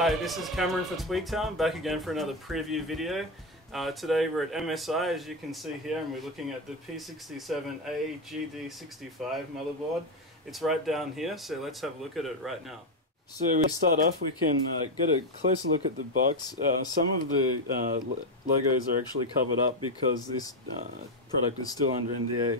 Hi, this is Cameron for Tweaktown, back again for another preview video. Uh, today we're at MSI, as you can see here, and we're looking at the P67A GD65 motherboard. It's right down here, so let's have a look at it right now. So we start off, we can uh, get a closer look at the box. Uh, some of the uh, logos are actually covered up because this uh, product is still under NDA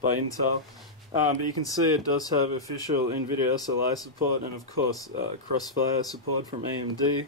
by Intel. Um, but you can see it does have official NVIDIA SLI support and of course uh, Crossfire support from AMD.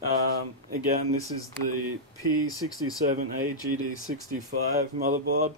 Um, again, this is the P67A GD65 motherboard.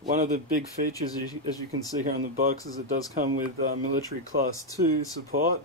One of the big features, as you can see here on the box, is it does come with uh, military class 2 support.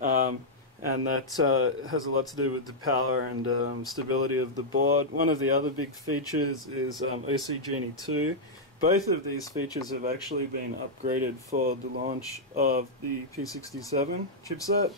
Um, and that uh, has a lot to do with the power and um, stability of the board. One of the other big features is um, OC Genie 2. Both of these features have actually been upgraded for the launch of the P67 chipset.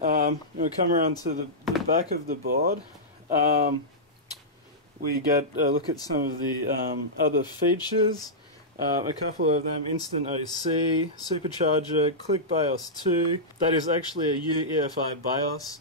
Um, we come around to the, the, back of the board. Um, we get a look at some of the um, other features. Uh, a couple of them, Instant OC, Supercharger, Click BIOS 2. That is actually a UEFI BIOS.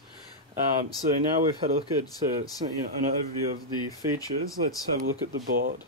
Um, so now we've had a look at uh, you know, an overview of the features. Let's have a look at the board.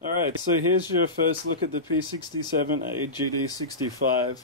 Alright, so here's your first look at the P67A GD65.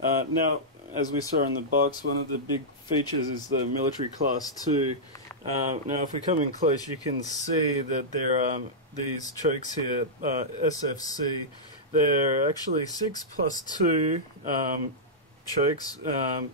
Uh, now, as we saw in the box, one of the big features is the military class 2. Uh, now, if we come in close, you can see that there are these chokes here, uh, SFC. They're actually 6 plus 2 um, chokes. Um,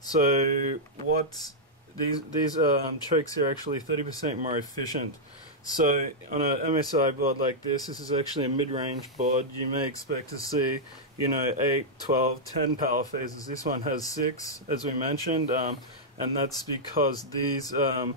so, what these these um, chokes are actually 30% more efficient. So on a MSI board like this, this is actually a mid-range board. You may expect to see, you know, 8, 12, 10 power phases. This one has 6, as we mentioned, um, and that's because these um,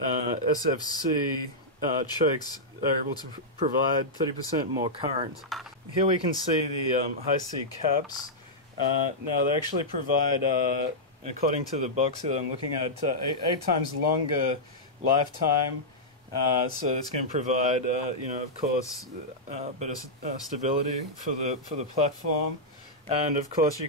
uh, SFC uh, chokes are able to provide 30% more current. Here we can see the um, Hi-C caps. Uh, now they actually provide, uh, according to the box that I'm looking at, uh, eight, eight times longer lifetime uh, so it's going to provide, uh, you know, of course, uh, better uh, stability for the for the platform, and of course you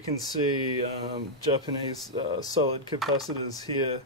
can see um, Japanese uh, solid capacitors here,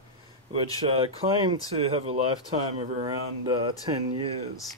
which uh, claim to have a lifetime of around 10 years.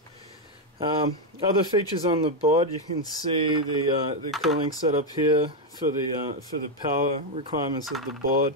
Um, other features on the board, you can see the the cooling setup here for the for the power requirements of the board.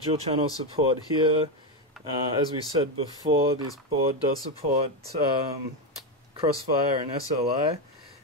dual channel support here. Uh, as we said before, this board does support um, Crossfire and SLI,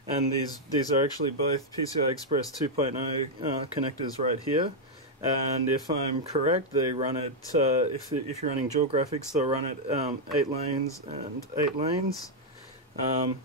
and these these are actually both PCI Express 2.0 uh, connectors right here. And if I'm correct, they run it. Uh, if if you're running dual graphics, they'll run it um, eight lanes and eight lanes. Um,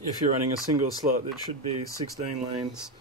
if you're running a single slot, it should be 16 lanes.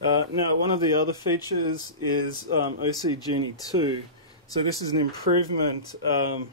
Uh, now, one of the other features is um, OC Genie 2. So this is an improvement um,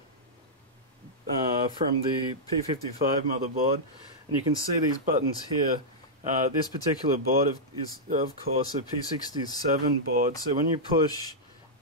uh, from the P55 motherboard. And you can see these buttons here. Uh, this particular board is, of course, a P67 board. So when you push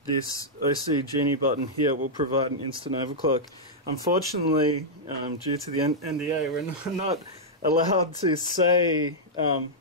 this OC Genie button here, it will provide an instant overclock. Unfortunately, um, due to the NDA, we're not allowed to say um,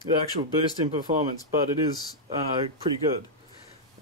the actual boost in performance, but it is uh, pretty good.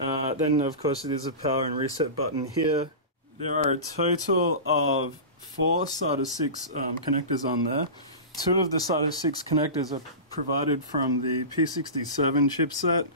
Uh, then of course there's a power and reset button here. There are a total of four SATA 6 um, connectors on there. Two of the SATA 6 connectors are provided from the P67 chipset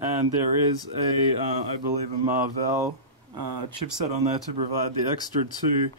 and there is a, uh, I believe a Marvell uh, chipset on there to provide the extra two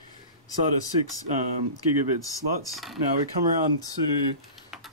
SATA 6 um, gigabit slots. Now we come around to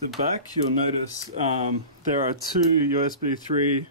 the back, you'll notice um, there are two USB 3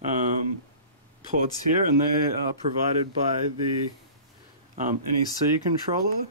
um, ports here, and they are provided by the um, NEC controller.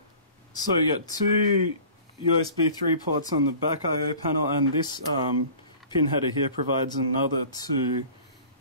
So you get two USB 3 ports on the back I.O. panel, and this um, pin header here provides another two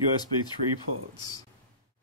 USB 3 ports.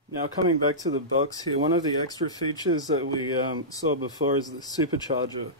Now coming back to the box here, one of the extra features that we um, saw before is the supercharger.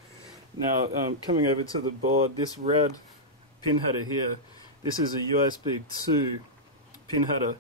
Now um, coming over to the board, this red pin header here, this is a USB 2 pin header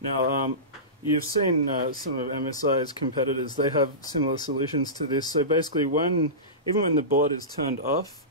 now, um, you've seen uh, some of MSI's competitors, they have similar solutions to this. So basically, when even when the board is turned off,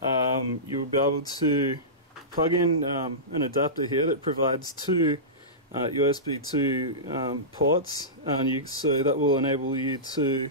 um, you will be able to plug in um, an adapter here that provides two uh, USB 2 um, ports, and you, so that will enable you to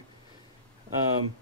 um,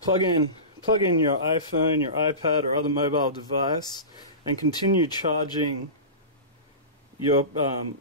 plug in plug in your iPhone, your iPad, or other mobile device, and continue charging your um,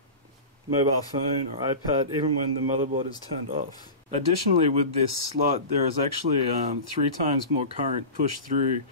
mobile phone or iPad even when the motherboard is turned off. Additionally, with this slot, there is actually um, three times more current pushed through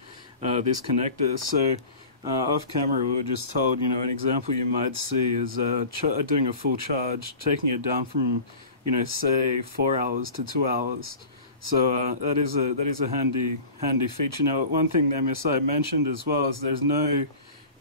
uh, this connector. So, uh, off camera, we were just told, you know, an example you might see is uh, doing a full charge, taking it down from, you know, say four hours to two hours. So uh, that is a that is a handy handy feature. Now, one thing MSI mentioned as well is there's no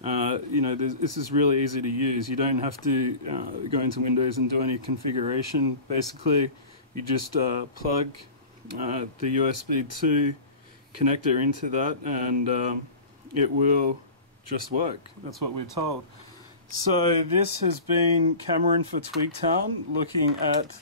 uh, you know, this is really easy to use. You don't have to uh, go into Windows and do any configuration. Basically, you just uh, plug uh, the USB 2 connector into that and um, it will just work. That's what we're told. So this has been Cameron for Tweaktown looking at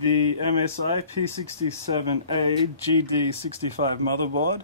the MSI P67A GD65 motherboard.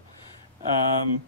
Um,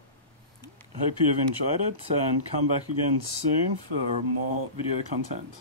hope you've enjoyed it and come back again soon for more video content.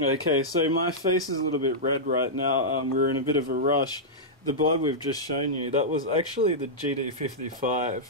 Okay, so my face is a little bit red right now. Um, we're in a bit of a rush. The board we've just shown you, that was actually the GD55.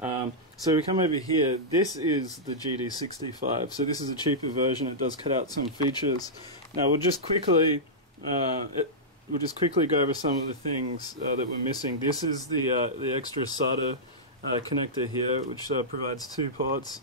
Um, so we come over here, this is the GD65. So this is a cheaper version, it does cut out some features. Now we'll just quickly, uh, it, we'll just quickly go over some of the things uh, that we're missing. This is the, uh, the extra SATA connector here, which uh, provides two ports.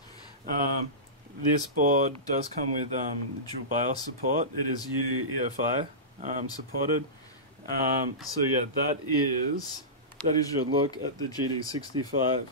Um, this board does come with um, dual BIOS support. It is UEFI um, supported. Um, so yeah, that is that is your look at the GD65.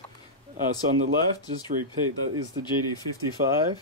Uh, so on the left, just to repeat, that is the GD55,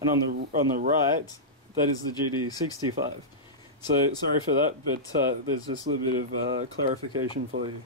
and on the on the right, that is the GD65. So sorry for that, but uh, there's just a little bit of uh, clarification for you.